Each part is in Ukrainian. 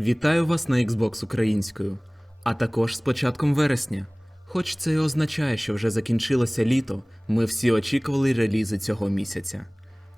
Вітаю вас на Xbox українською, а також з початком вересня. Хоч це і означає, що вже закінчилося літо, ми всі очікували релізи цього місяця.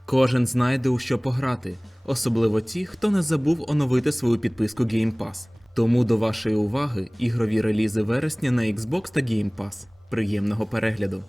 Кожен знайде у що пограти, особливо ті, хто не забув оновити свою підписку Game Pass. Тому до вашої уваги ігрові релізи вересня на Xbox та Game Pass. Приємного перегляду!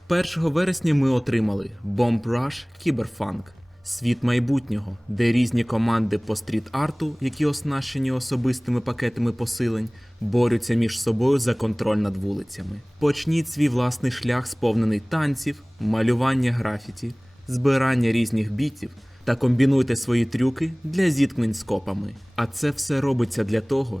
1 вересня ми отримали Bomb Rush Cyberpunk Світ майбутнього, де різні команди по стріт-арту, які оснащені особистими пакетами посилень, борються між собою за контроль над вулицями. Почніть свій власний шлях, сповнений танців, малювання графіті, збирання різних бітів та комбінуйте свої трюки для зіткнень з копами. А це все робиться для того,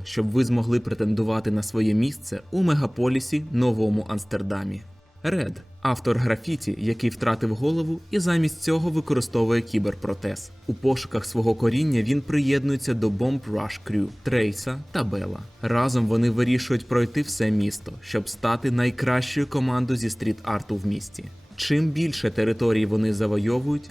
щоб ви змогли претендувати на своє місце у мегаполісі Новому Амстердамі. Ред автор графіті, який втратив голову і замість цього використовує кіберпротез. У пошуках свого коріння він приєднується до Bomb Rush Crew, Трейса та Бела. Разом вони вирішують пройти все місто, щоб стати найкращою командою зі стріт-арту в місті. Чим більше територій вони завойовують,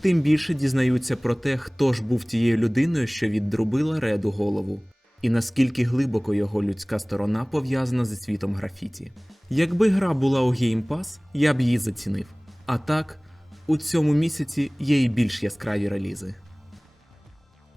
тим більше дізнаються про те, хто ж був тією людиною, що віддрубила Реду голову, і наскільки глибоко його людська сторона пов'язана зі світом графіті. Якби гра була у Game Pass, я б її зацінив. А так, у цьому місяці є і більш яскраві релізи.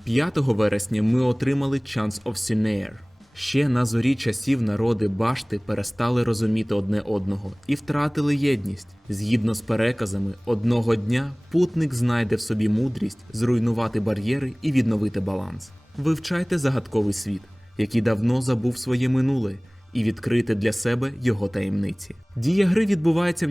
5 вересня ми отримали Chance of Sinair. Ще на зорі часів народи башти перестали розуміти одне одного і втратили єдність. Згідно з переказами, одного дня путник знайде в собі мудрість зруйнувати бар'єри і відновити баланс. Вивчайте загадковий світ, який давно забув своє минуле, і відкрити для себе його таємниці. Дія гри відбувається в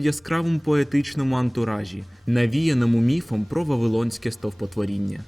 яскравому поетичному антуражі, навіяному міфом про вавилонське стовпотворіння.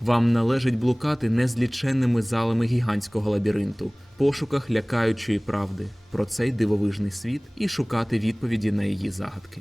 Вам належить блукати незліченними залами гігантського лабіринту, пошуках лякаючої правди про цей дивовижний світ і шукати відповіді на її загадки.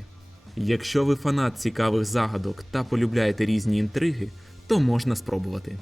Якщо ви фанат цікавих загадок та полюбляєте різні інтриги, то можна спробувати.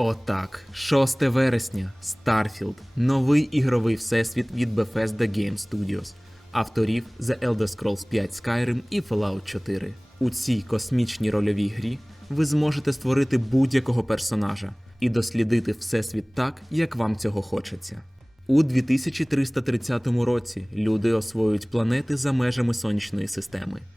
Отак, 6 вересня, Starfield, новий ігровий всесвіт від Bethesda Game Studios, авторів The Elder Scrolls 5 Skyrim і Fallout 4. У цій космічній рольовій грі ви зможете створити будь-якого персонажа і дослідити всесвіт так, як вам цього хочеться. У 2330 році люди освоюють планети за межами сонячної системи.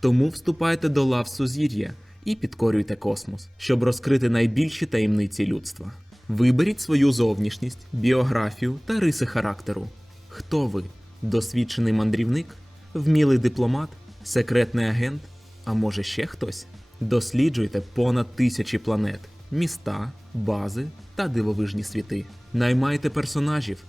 Тому вступайте до лав сузір'я і підкорюйте космос, щоб розкрити найбільші таємниці людства. Виберіть свою зовнішність, біографію та риси характеру. Хто ви? Досвідчений мандрівник, вмілий дипломат, секретний агент, а може ще хтось? Досліджуйте понад тисячі планет, міста, бази та дивовижні світи. Наймайте персонажів,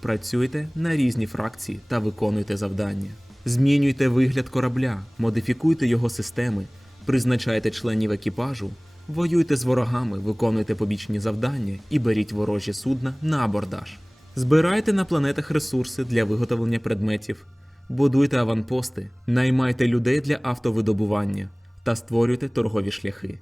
працюйте на різні фракції та виконуйте завдання. Змінюйте вигляд корабля, модифікуйте його системи, призначайте членів екіпажу, воюйте з ворогами, виконуйте побічні завдання і беріть ворожі судна на абордаж. Збирайте на планетах ресурси для виготовлення предметів, будуйте аванпости, наймайте людей для автовидобування та створюйте торгові шляхи.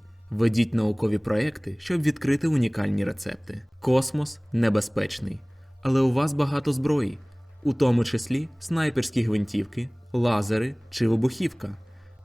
Ведіть наукові проекти, щоб відкрити унікальні рецепти. Космос небезпечний, але у вас багато зброї, у тому числі снайперські гвинтівки, лазери чи вибухівка.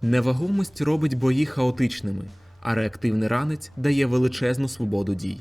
Невагомість робить бої хаотичними, а реактивний ранець дає величезну свободу дій.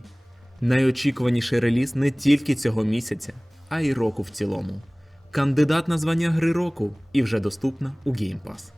Найочікуваніший реліз не тільки цього місяця, а й року в цілому. Кандидат на звання гри року і вже доступна у Game Pass.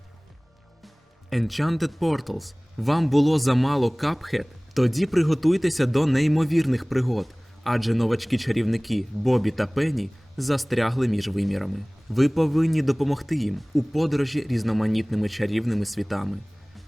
Enchanted Portals. Вам було замало Cuphead? Тоді приготуйтеся до неймовірних пригод, адже новачки-чарівники Бобі та Пенні застрягли між вимірами. Ви повинні допомогти їм у подорожі різноманітними чарівними світами,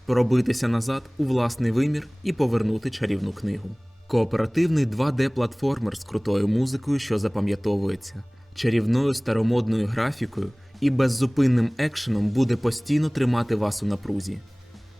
пробитися назад у власний вимір і повернути чарівну книгу. Кооперативний 2D-платформер з крутою музикою, що запам'ятовується, чарівною старомодною графікою і беззупинним екшеном буде постійно тримати вас у напрузі.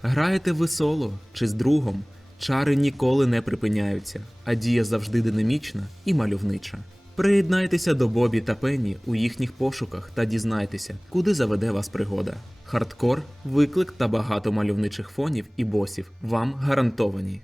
Граєте ви соло чи з другом, чари ніколи не припиняються, а дія завжди динамічна і мальовнича. Приєднайтеся до Бобі та Пенні у їхніх пошуках та дізнайтеся, куди заведе вас пригода. Хардкор, виклик та багато мальовничих фонів і босів вам гарантовані.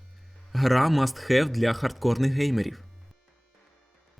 Гра must have для хардкорних геймерів.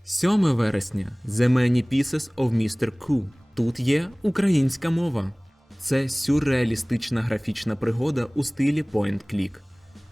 7 вересня The Many Pieces of Mr. Q. Тут є українська мова. Це сюрреалістична графічна пригода у стилі point-click.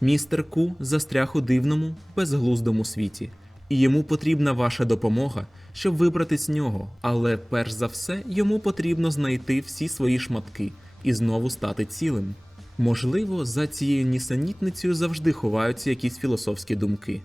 Містер Ку застряг у дивному, безглуздому світі, і йому потрібна ваша допомога, щоб вибратись з нього. Але перш за все йому потрібно знайти всі свої шматки і знову стати цілим. Можливо, за цією нісенітницею завжди ховаються якісь філософські думки.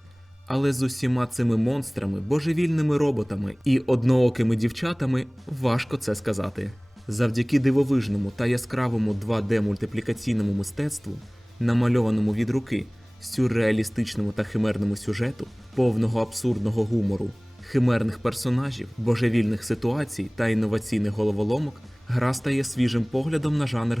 Але з усіма цими монстрами, божевільними роботами і одноокими дівчатами важко це сказати. Завдяки дивовижному та яскравому 2D мультиплікаційному мистецтву, намальованому від руки, сюрреалістичному та химерному сюжету, повного абсурдного гумору, химерних персонажів, божевільних ситуацій та інноваційних головоломок, гра стає свіжим поглядом на жанр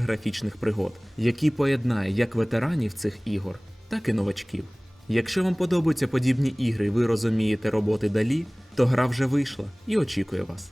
графічних пригод, який поєднає як ветеранів цих ігор, так і новачків. Якщо вам подобаються подібні ігри і ви розумієте роботи далі, то гра вже вийшла і очікує вас.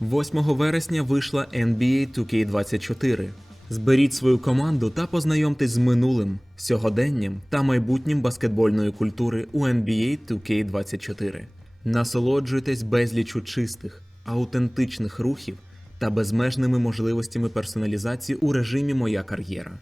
8 вересня вийшла NBA 2K24. Зберіть свою команду та познайомтесь з минулим, сьогоденням та майбутнім баскетбольної культури у NBA 2K24. Насолоджуйтесь безлічу чистих, аутентичних рухів та безмежними можливостями персоналізації у режимі Моя кар'єра.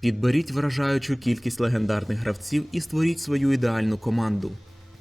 Підберіть вражаючу кількість легендарних гравців і створіть свою ідеальну команду.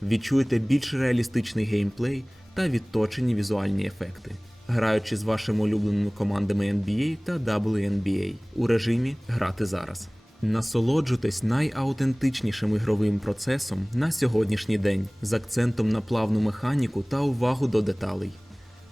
Відчуйте більш реалістичний геймплей та відточені візуальні ефекти, граючи з вашими улюбленими командами NBA та WNBA у режимі Грати зараз. Насолоджуйтесь найаутентичнішим ігровим процесом на сьогоднішній день з акцентом на плавну механіку та увагу до деталей.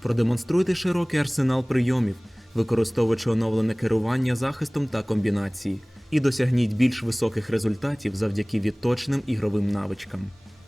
Продемонструйте широкий арсенал прийомів, використовуючи оновлене керування захистом та комбінації, і досягніть більш високих результатів завдяки відточним ігровим навичкам.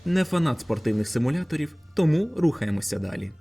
Не фанат спортивних симуляторів, тому рухаємося далі.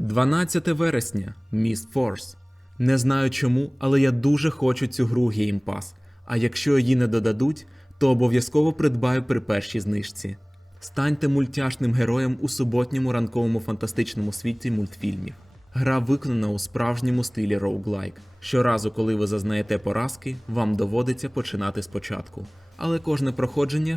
12 вересня Mist Force. Не знаю чому, але я дуже хочу цю гру Game Pass, а якщо її не додадуть, то обов'язково придбаю при першій знижці. Станьте мультяшним героєм у суботньому ранковому фантастичному світі мультфільмів. Гра виконана у справжньому стилі роуглайк. Щоразу, коли ви зазнаєте поразки, вам доводиться починати спочатку, але кожне проходження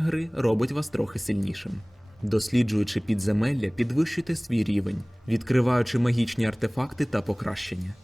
гри робить вас трохи сильнішим. Досліджуючи підземелля, підвищуйте свій рівень, відкриваючи магічні артефакти та покращення.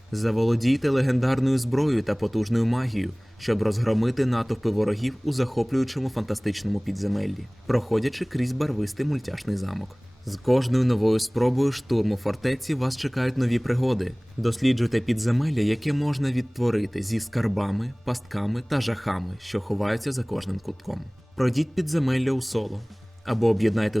Заволодійте легендарною зброєю та потужною магією, щоб розгромити натовпи ворогів у захоплюючому фантастичному підземеллі, проходячи крізь барвистий мультяшний замок. З кожною новою спробою штурму фортеці вас чекають нові пригоди. Досліджуйте підземелля, яке можна відтворити зі скарбами, пастками та жахами, що ховаються за кожним кутком. Пройдіть підземелля у соло або об'єднайте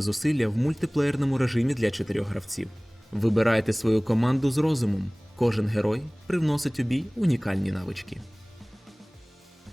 зусилля в мультиплеєрному режимі для чотирьох гравців. Вибирайте свою команду з розумом. Кожен герой привносить у бій унікальні навички.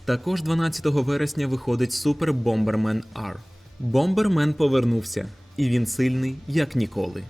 Також 12 вересня виходить Super Bomberman R. Бомбермен повернувся, і він сильний як ніколи.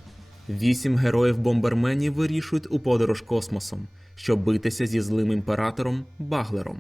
Вісім героїв бомберменів вирішують у подорож космосом, щоб битися зі злим імператором Баглером.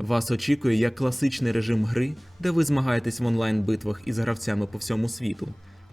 Вас очікує як класичний режим гри, де ви змагаєтесь в онлайн-битвах із гравцями по всьому світу,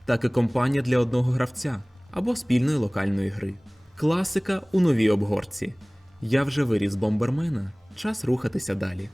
так і компанія для одного гравця або спільної локальної гри. Класика у новій обгорці. Я вже виріс бомбермена, час рухатися далі.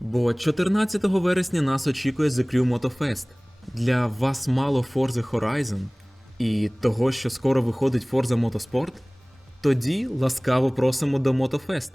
Бо 14 вересня нас очікує The Crew Motofest. Для вас мало Forza Horizon і того, що скоро виходить Forza Motorsport? Тоді ласкаво просимо до Мотофест,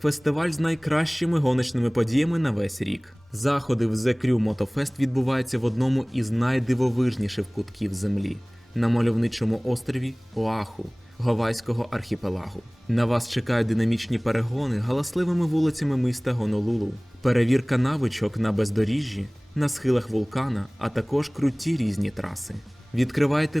фестиваль з найкращими гоночними подіями на весь рік. Заходи в The Crew Motofest відбуваються в одному із найдивовижніших кутків землі на мальовничому острові Оаху, Гавайського архіпелагу. На вас чекають динамічні перегони галасливими вулицями міста Гонолулу, перевірка навичок на бездоріжжі, на схилах вулкана, а також круті різні траси. Відкривайте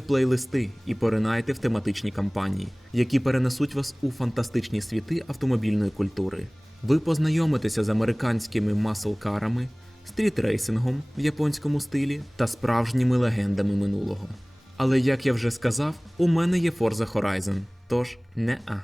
плейлисти і поринайте в тематичні кампанії, які перенесуть вас у фантастичні світи автомобільної культури. Ви познайомитеся з американськими маслкарами, стрітрейсингом в японському стилі та справжніми легендами минулого. Але як я вже сказав, у мене є Forza Horizon, тож не а.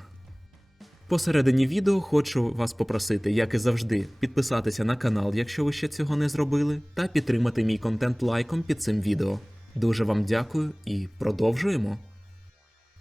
Посередині відео хочу вас попросити, як і завжди, підписатися на канал, якщо ви ще цього не зробили, та підтримати мій контент лайком під цим відео. Дуже вам дякую і продовжуємо.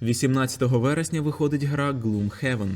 18 вересня виходить гра Gloomhaven.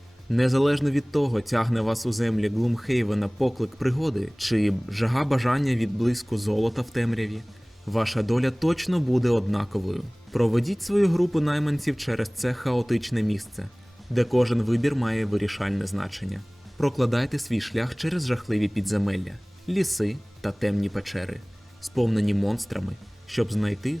Незалежно від того, тягне вас у землі Gloomhaven поклик пригоди чи жага бажання від блиску золота в темряві, ваша доля точно буде однаковою. Проведіть свою групу найманців через це хаотичне місце, де кожен вибір має вирішальне значення. Прокладайте свій шлях через жахливі підземелля, ліси та темні печери. сповнені монстрами, щоб знайти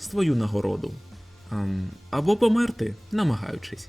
свою нагороду. Або померти, намагаючись.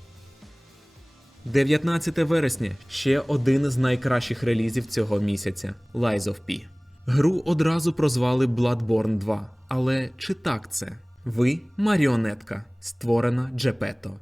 19 вересня ще один з найкращих релізів цього місяця Lies of P. Гру одразу прозвали Bloodborne 2. Але чи так це? Ви маріонетка, створена Джепето,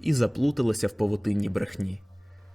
і заплуталися в павутинній брехні.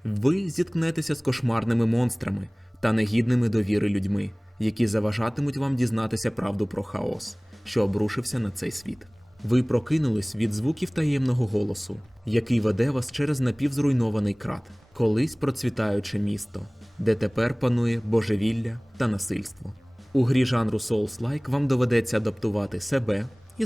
Ви зіткнетеся з кошмарними монстрами та негідними довіри людьми, які заважатимуть вам дізнатися правду про хаос, що обрушився на цей світ. Ви прокинулись від звуків таємного голосу, який веде вас через напівзруйнований крат, колись процвітаюче місто, де тепер панує божевілля та насильство. У грі жанру Souls-like вам доведеться адаптувати себе і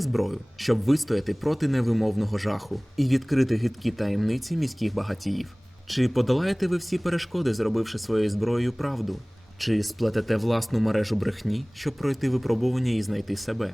зброю, щоб вистояти проти невимовного жаху і відкрити гидкі таємниці міських багатіїв. Чи подолаєте ви всі перешкоди, зробивши своєю зброєю правду? Чи сплетете власну мережу брехні, щоб пройти випробування і знайти себе?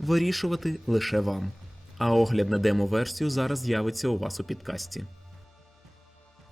Вирішувати лише вам. А огляд на демо-версію зараз з'явиться у вас у підкасті.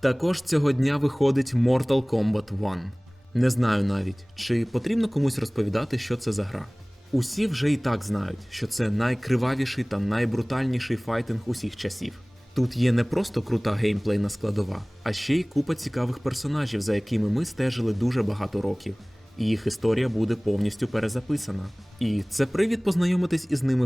Також цього дня виходить Mortal Kombat 1. Не знаю навіть, чи потрібно комусь розповідати, що це за гра. Усі вже і так знають, що це найкривавіший та найбрутальніший файтинг усіх часів. Тут є не просто крута геймплейна складова, а ще й купа цікавих персонажів, за якими ми стежили дуже багато років, і їх історія буде повністю перезаписана. І це привід познайомитись із ними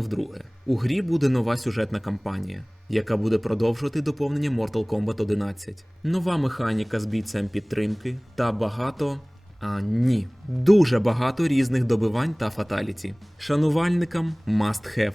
вдруге. У грі буде нова сюжетна кампанія, яка буде продовжувати доповнення Mortal Kombat 11, нова механіка з бійцем підтримки та багато. А ні, дуже багато різних добивань та фаталіті. Шанувальникам must have.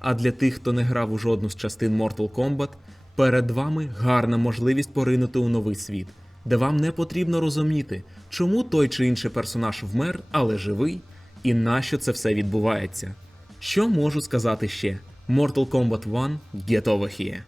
А для тих, хто не грав у жодну з частин Mortal Kombat, перед вами гарна можливість поринути у новий світ, де вам не потрібно розуміти, чому той чи інший персонаж вмер, але живий, і нащо це все відбувається. Що можу сказати ще? Mortal Kombat 1 Get Over Here.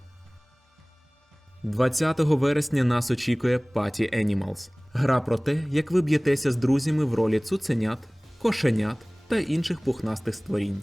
20 вересня нас очікує Party Animals. Гра про те, як ви б'єтеся з друзями в ролі цуценят, кошенят та інших пухнастих створінь.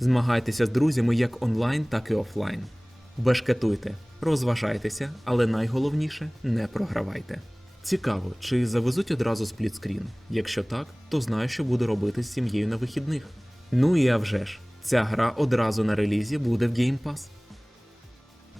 Змагайтеся з друзями як онлайн, так і офлайн. Бешкетуйте, розважайтеся, але найголовніше не програвайте. Цікаво, чи завезуть одразу сплітскрін? Якщо так, то знаю, що буду робити з сім'єю на вихідних. Ну і а вже ж, ця гра одразу на релізі буде в Game Pass.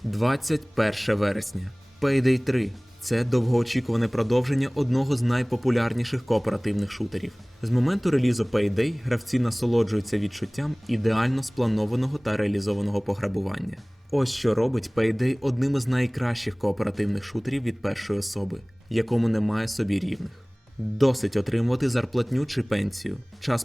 21 вересня. Payday 3. Це довгоочікуване продовження одного з найпопулярніших кооперативних шутерів. З моменту релізу Payday гравці насолоджуються відчуттям ідеально спланованого та реалізованого пограбування. Ось що робить Payday одним із найкращих кооперативних шутерів від першої особи, якому немає собі рівних. Досить отримувати зарплатню чи пенсію. Час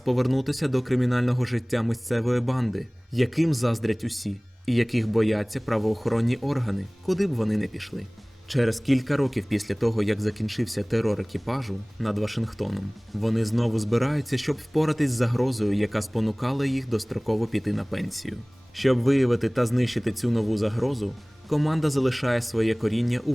повернутися до кримінального життя місцевої банди, яким заздрять усі, і яких бояться правоохоронні органи, куди б вони не пішли. Через кілька років після того, як закінчився терор екіпажу над Вашингтоном, вони знову збираються, щоб впоратись з загрозою, яка спонукала їх достроково піти на пенсію. Щоб виявити та знищити цю нову загрозу, команда залишає своє коріння у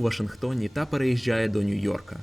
Вашингтоні та переїжджає до Нью-Йорка.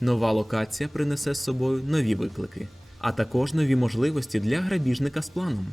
Нова локація принесе з собою нові виклики, а також нові можливості для грабіжника з планом.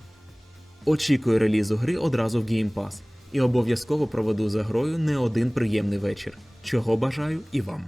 Очікую релізу гри одразу в Game Pass і обов'язково проведу за грою не один приємний вечір, чого бажаю і вам.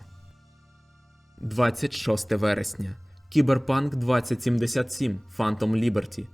26 вересня. Кіберпанк 2077 Phantom Liberty,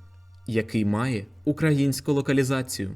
який має українську локалізацію.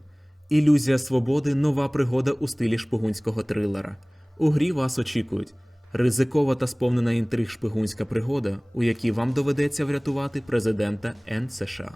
Ілюзія свободи нова пригода у стилі шпигунського трилера. У грі вас очікують ризикова та сповнена інтриг шпигунська пригода, у якій вам доведеться врятувати президента Н США.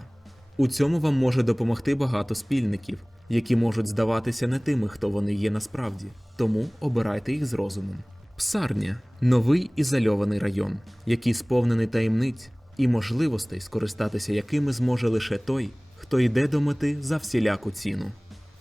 У цьому вам може допомогти багато спільників, які можуть здаватися не тими, хто вони є насправді, тому обирайте їх з розумом. Псарня новий ізольований район, який сповнений таємниць і можливостей, скористатися якими зможе лише той, хто йде до мети за всіляку ціну.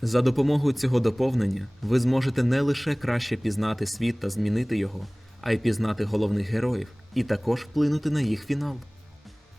За допомогою цього доповнення ви зможете не лише краще пізнати світ та змінити його, а й пізнати головних героїв і також вплинути на їх фінал.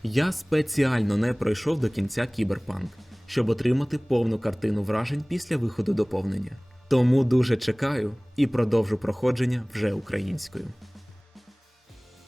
Я спеціально не пройшов до кінця Кіберпанк, щоб отримати повну картину вражень після виходу доповнення. Тому дуже чекаю і продовжу проходження вже українською.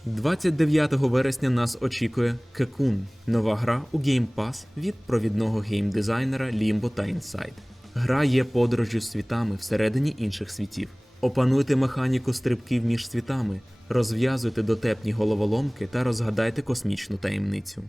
29 вересня нас очікує Кекун, нова гра у Game Pass від провідного геймдизайнера Limbo та Inside. Гра є подорожжю світами всередині інших світів. Опануйте механіку стрибків між світами, розв'язуйте дотепні головоломки та розгадайте космічну таємницю.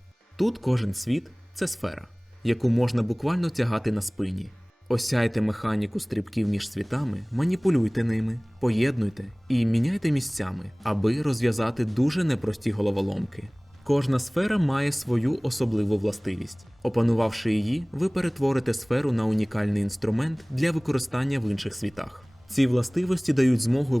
Тут кожен світ це сфера, яку можна буквально тягати на спині. Осяйте механіку стрибків між світами, маніпулюйте ними, поєднуйте і міняйте місцями, аби розв'язати дуже непрості головоломки. Кожна сфера має свою особливу властивість. Опанувавши її, ви перетворите сферу на унікальний інструмент для використання в інших світах. Ці властивості дають змогу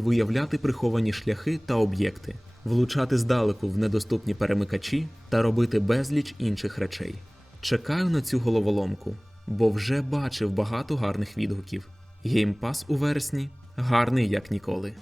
виявляти приховані шляхи та об'єкти, влучати здалеку в недоступні перемикачі та робити безліч інших речей. Чекаю на цю головоломку, бо вже бачив багато гарних відгуків. Геймпас у вересні гарний як ніколи.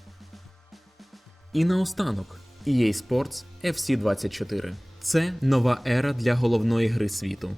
І наостанок EA Sports FC 24. Це нова ера для головної гри світу.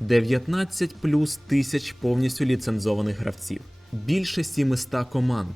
19 плюс тисяч повністю ліцензованих гравців, більше 700 команд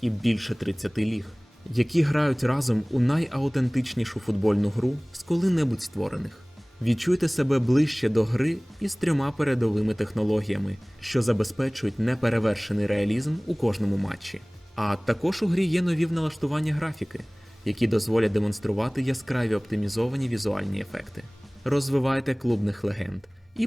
і більше 30 ліг, які грають разом у найаутентичнішу футбольну гру з коли-небудь створених. Відчуйте себе ближче до гри із трьома передовими технологіями, що забезпечують неперевершений реалізм у кожному матчі. А також у грі є нові налаштування графіки, які дозволять демонструвати яскраві оптимізовані візуальні ефекти. Розвивайте клубних легенд і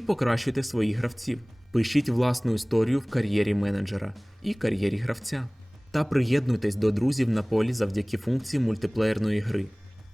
покращуйте своїх гравців. Пишіть власну історію в кар'єрі менеджера і кар'єрі гравця. Та приєднуйтесь до друзів на полі завдяки функції мультиплеєрної гри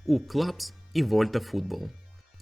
у Clubs і Volta Football.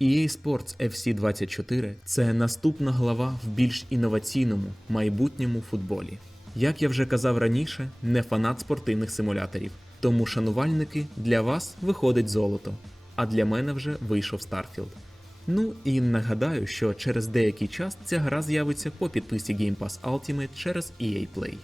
EA Sports FC 24 це наступна глава в більш інноваційному майбутньому футболі. Як я вже казав раніше, не фанат спортивних симуляторів, тому шанувальники для вас виходить золото, а для мене вже вийшов Starfield. Ну і нагадаю, що через деякий час ця гра з'явиться по підписі Game Pass Ultimate через EA Play.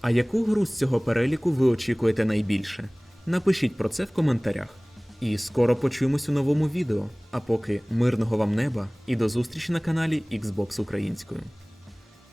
А яку гру з цього переліку ви очікуєте найбільше? Напишіть про це в коментарях. І скоро почуємось у новому відео. А поки мирного вам неба і до зустрічі на каналі Xbox Українською.